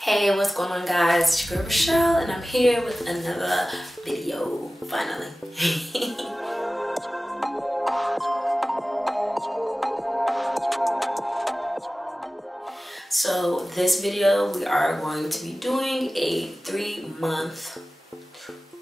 Hey, what's going on guys? It's your girl Rachelle and I'm here with another video, finally. so this video, we are going to be doing a three month,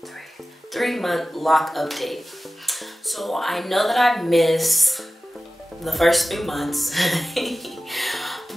three, three month lock update. So I know that I missed the first three months.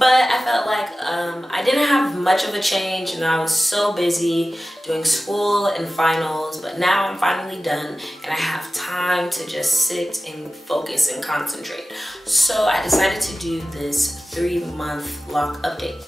but I felt like um, I didn't have much of a change and I was so busy doing school and finals but now I'm finally done and I have time to just sit and focus and concentrate. So I decided to do this three month lock update.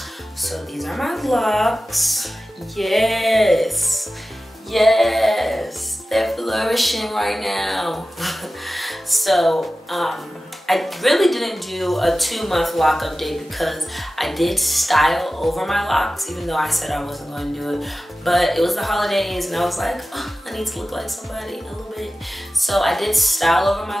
So these are my locks. Yes. Yes. They're flourishing right now so um I really didn't do a two month lock update because I did style over my locks even though I said I wasn't going to do it. But it was the holidays and I was like, oh, I need to look like somebody a little bit. So I did style over my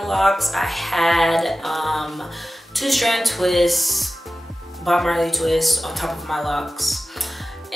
locks. I had um, two strand twists, Bob Marley twists on top of my locks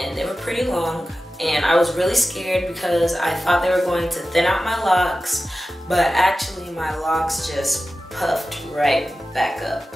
and they were pretty long and I was really scared because I thought they were going to thin out my locks but actually my locks just puffed right back up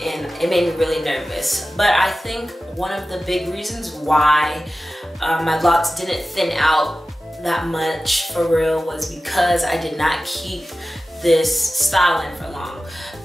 and it made me really nervous. But I think one of the big reasons why uh, my locks didn't thin out that much for real was because I did not keep this styling for long.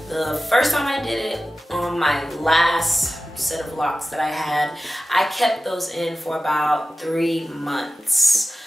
The first time I did it on my last set of locks that I had, I kept those in for about three months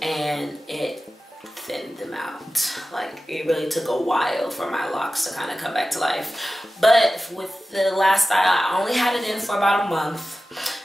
and it thinned them out. Like it really took a while for my locks to kind of come back to life. But with the last style, I only had it in for about a month.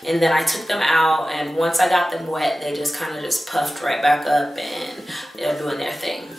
And then I took them out and once I got them wet, they just kind of just puffed right back up and they're doing their thing.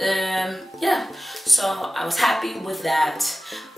Um, yeah, so I was happy with that.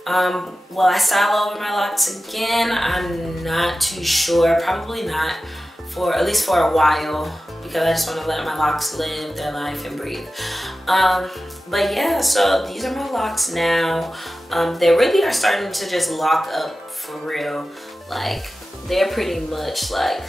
Um, will I style over my locks again? I'm not too sure, probably not for at least for a while because I just want to let my locks live their life and breathe. Um, but yeah, so these are my locks now. Um, they really are starting to just lock up for real. Like they're pretty much like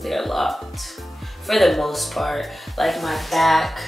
they're locked for the most part. Like my back,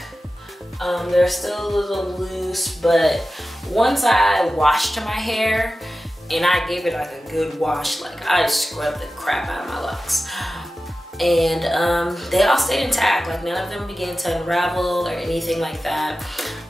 um, they're still a little loose, but once I washed my hair and I gave it like a good wash, like I scrubbed the crap out of my locks and um, they all stayed intact. Like none of them began to unravel or anything like that.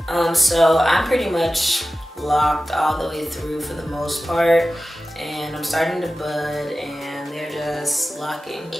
Um, so I'm pretty much locked all the way through for the most part. And I'm starting to bud and they're just locking.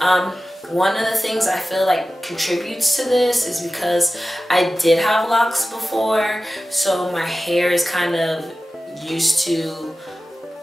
Um, one of the things I feel like contributes to this is because I did have locks before. So my hair is kind of used to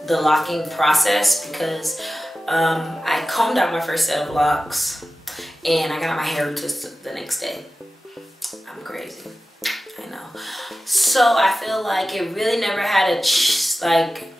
the locking process because um, I combed out my first set of locks and I got my hair twisted the next day. I'm crazy, I know. So I feel like it really never had a, like,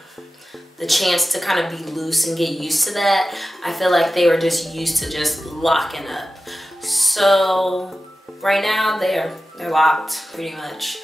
the chance to kind of be loose and get used to that. I feel like they were just used to just locking up. So right now they're, they're locked pretty much.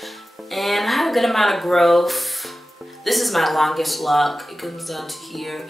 And I have a good amount of growth. This is my longest lock. It comes down to here.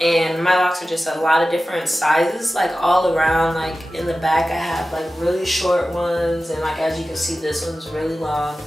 And my locks are just a lot of different sizes like all around. Like in the back I have like really short ones. And like as you can see this one's really long.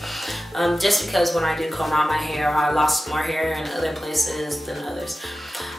Um, just because when I do comb out my hair I lost more hair in other places than others.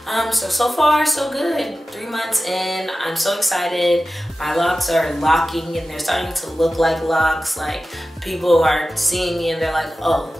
Um, so so far so good. Three months in I'm so excited. My locks are locking and they're starting to look like locks. Like people are seeing me and they're like oh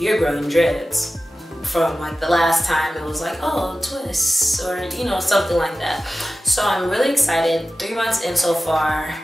you're growing dreads from like the last time it was like oh twists or you know something like that. So i'm really excited. Three months in so far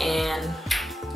and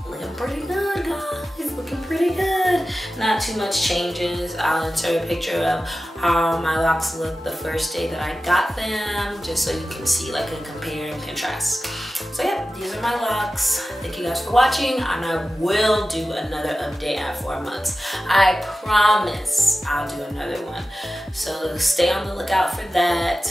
looking pretty good guys. Looking pretty good. Not too much changes. I'll insert a picture of how my locks looked the first day that i got them just so you can see like a compare and contrast so yeah, these are my locks. Thank you guys for watching and I will do another update at four months. I promise I'll do another one. So stay on the lookout for that.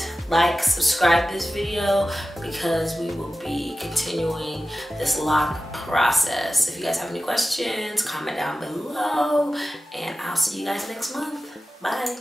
Like, subscribe this video because we will be continuing this lock process. If you guys have any questions, comment down below and I'll see you guys next month. Bye.